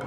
第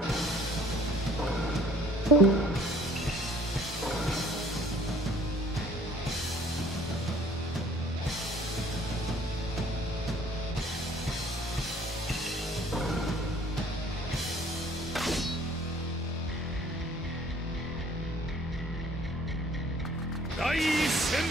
一戦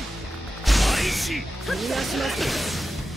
開始逃がします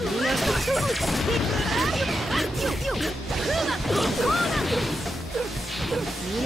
逃がします逃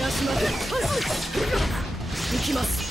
がします行きます。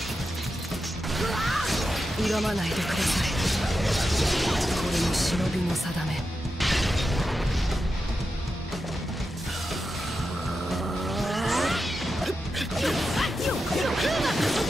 恨まないでください。これも忍びの定め。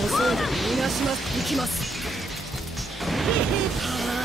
遅い逃がします。行きます。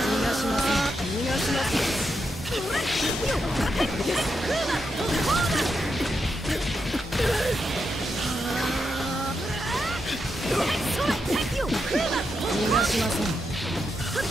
逃がしません。逃がしません。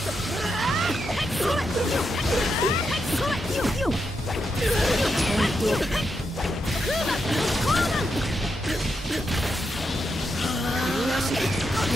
行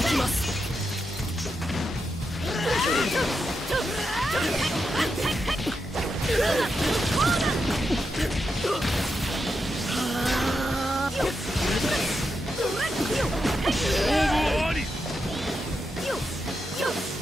きます。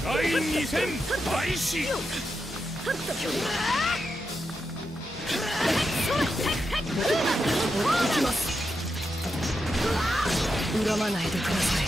第二戦開始。恨まないでください。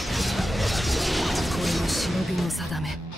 これも忍びの定め。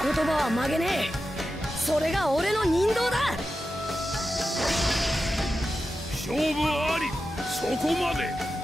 言葉は曲げねえ。それが俺の人道だ。勝負あり。そこまで。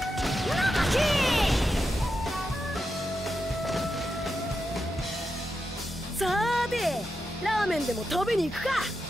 さーてラーメンでも食べに行くか。